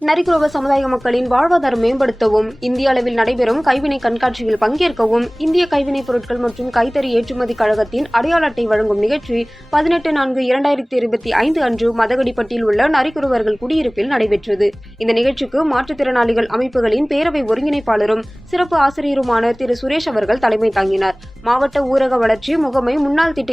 நரிக்குறவ சமுதாய மக்களின் வாழ்வாதாரம் மேம்படுத்தவும் இந்திய அளவில் நடைபெறும் கைவினை கண்காட்சியில் பங்கேற்கவும் இந்திய கைவினைப் பொருட்கள் மற்றும் கைத்தறி ஏற்றுமதி கழகத்தின் அடையாள அட்டை வழங்கும் நிகழ்ச்சி பதினெட்டு நான்கு இரண்டாயிரத்தி இருபத்தி ஐந்து அன்று மதகடிப்பட்டில் உள்ள நரிக்குறவர்கள் குடியிருப்பில் நடைபெற்றது. இந்த நிகழ்ச்சிக்கு மாற்றுத்திறனாளிகள் அமைப்புகளின் பேரவை ஒருங்கிணைப்பாளரும் சிறப்பு ஆசிரியருமான திரு. சுரேஷ் அவர்கள் தலைமை தாங்கினார். மாவட்ட ஊரக வளர்ச்சி முகமை முன்னாள் திட்ட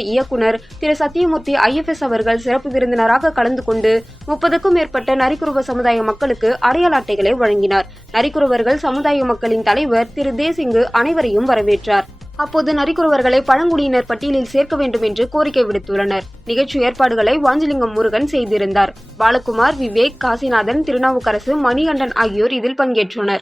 இயக்குனர் திரு. சத்தியமூர்த்தி ஐஎஃப்எஸ் அவர்கள் சிறப்பு விருந்தினராக கலந்து கொண்டு முப்பதுக்கும் மேற்பட்ட நரிக்குறவ சமுதாய மக்களுக்கு அடையாள அட்டைகளை வழங்கினார். நரிக்குறவர்கள் சமுதாய மக்களின் தலைவர் திரு. தேசிங்கு அனைவரையும் வரவேற்றார். அப்போது நரிக்குறவர்களை பழங்குடியினர் பட்டியலில் சேர்க்க வேண்டும் என்று கோரிக்கை விடுத்துள்ளனர். நிகழ்ச்சி ஏற்பாடுகளை வாஞ்சலிங்கம் முருகன் செய்திருந்தார். பாலகுமார் விவேக் காசிநாதன் திருநாவுக்கரசு மணிகண்டன் ஆகியோர் இதில் பங்கேற்றனர்.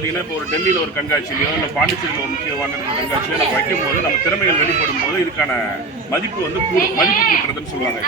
பார்த்தீங்கன்னா இப்போ ஒரு டெல்லியில் ஒரு கண்காட்சியிலையோ இல்லை பாண்டிச்சேரியில் ஒரு முக்கியமான கண்காட்சியோ நம்ம நம்ம திறமைகள் வெளிப்படும். போது இதுக்கான மதிப்பு வந்து கூடும் மதிப்பு கூட்டுறதுன்னு சொல்லுவாங்க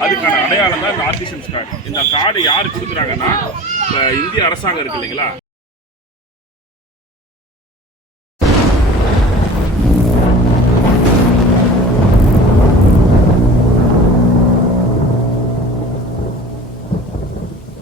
அதுக்கான அடையாளம் தான் இந்த ஆர்டிசன்ஸ் கார்டு இந்த கார்டு யார் கொடுக்குறாங்கன்னா இப்போ இந்திய அரசாங்கம் இருக்கு இல்லைங்களா?